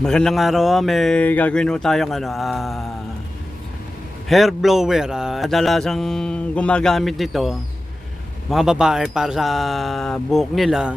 Magandang araw, ah. may gagawin mo tayong ano, ah, hair blower. Ah, kadalasang gumagamit nito mga babae para sa buhok nila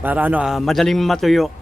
para ano, ah, madaling matuyo.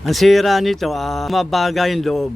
Ang sira nito, ah, mabaga yung loob.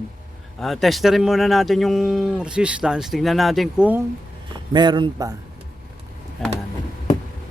Ah, testerin muna natin yung resistance, tignan natin kung meron pa. Ayan.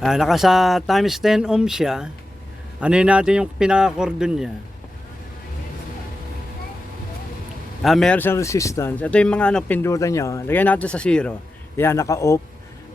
Ah, naka sa times 10 ohm siya. Ano natin yung pinaka-cordon niya. Ah, meron siyang resistance. Ito yung mga ano, pindutan niya. Lagay natin sa zero. Yan, naka-off.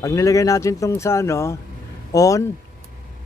Pag nilagay natin tong sa ano, on,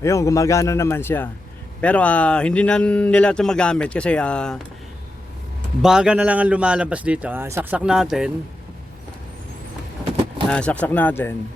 ayun, gumagana naman siya. Pero ah, hindi na nila ito magamit kasi ah, baga na lang ang lumalabas dito. Ah. Saksak natin. Ah, saksak natin.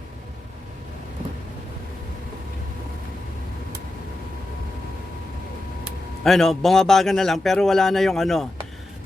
Ano, bumabaga na lang pero wala na yung ano,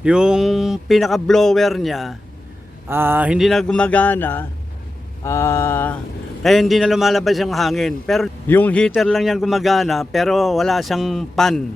yung pinaka blower niya ah, hindi na gumagana ah, kaya hindi na lumalabas yung hangin. Pero yung heater lang yan gumagana pero wala siyang pan.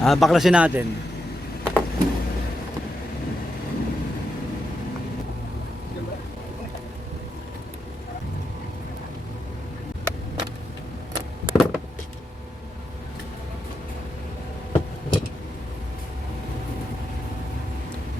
Ah, baklasin natin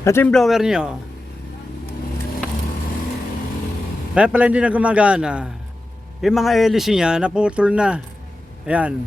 ito yung blower niyo? Kaya pala hindi na gumagana. Yung mga hélice niya naputol na. Ayan.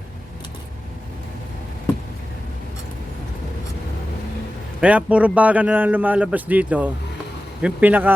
Kaya puro baga na lang lumalabas dito. Yung pinaka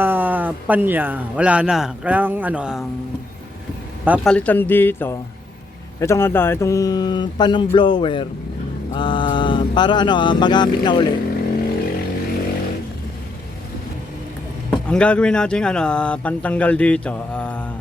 pan niya wala na. Kaya ang ano ang papalitan dito itong ano itong pan ng blower ah, para ano ah, magamit na uli ang gagawin natin ano ah, pantanggal dito ah,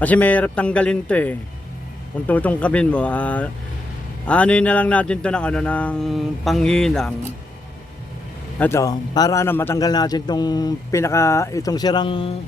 kasi mahirap tanggalin to eh. Kung tutungkapin mo ah, anoy na lang natin to ng ano ng panghinang ito para ano matanggal natin tong pinaka itong sirang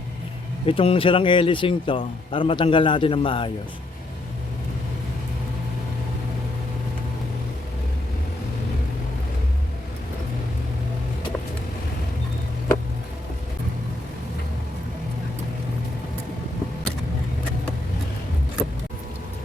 itong sirang elising to para matanggal natin ng maayos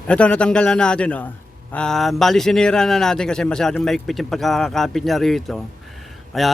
Ito natanggal na natin oh. Ah, bali sinira na natin kasi masyadong maikpit yung pagkakakapit niya rito. Kaya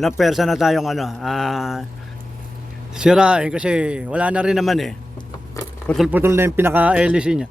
napersa na tayong ano, ah, sirain kasi wala na rin naman eh. Putol-putol na yung pinaka-hélice niya.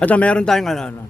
Ito meron tayong ano, ano.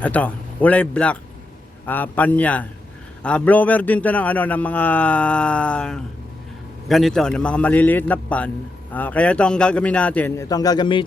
Ito, kulay black. Ah, panya. Ah, blower din to ng ano ng mga ganito, ng mga maliliit na pan. Ah, kaya ito ang gagamitin natin. Ito ang gagamit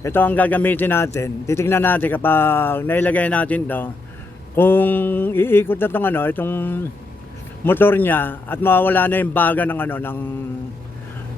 ito ang gagamitin natin. Titingnan natin kapag nailagay natin 'to kung iikot na tong ano, itong motor niya at mawawala na yung baga ng ano ng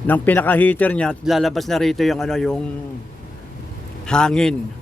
ng pinaka heater niya at lalabas na rito yung ano yung hangin.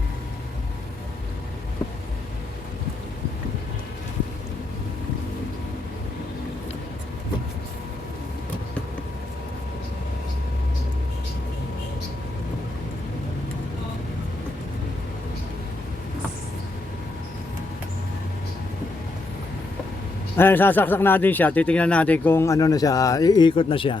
Ay, sasaksak natin siya. Titingnan natin kung ano na siya, iikot na siya.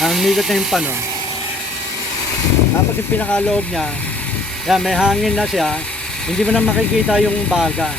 Ang ikot na yung pano. Tapos yung pinakaloob niya, yan, may hangin na siya. Hindi mo na makikita yung baga.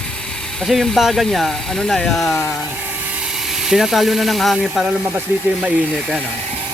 Kasi yung baga niya, ano na, uh, tinatalo na ng hangin para lumabas dito yung mainit. Yan,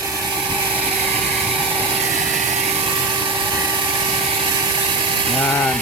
Yan.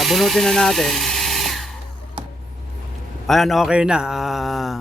Nabunutin na natin. Ayan, okay na. Ah,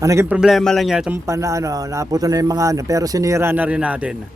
ang naging problema lang niya, itong pan na ano, naputo na yung mga ano, pero sinira na rin natin.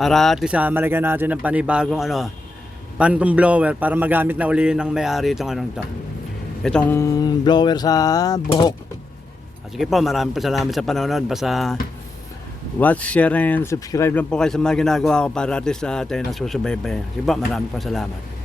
Para at least ah, malagyan natin ng panibagong ano, phantom blower para magamit na uli ng may-ari itong anong to. Itong blower sa buhok. Ah, sige po, maraming po salamat sa panonood. Basta watch, share, and subscribe lang po kayo sa mga ginagawa ko para at least uh, tayo nasusubaybay. Sige maraming po salamat.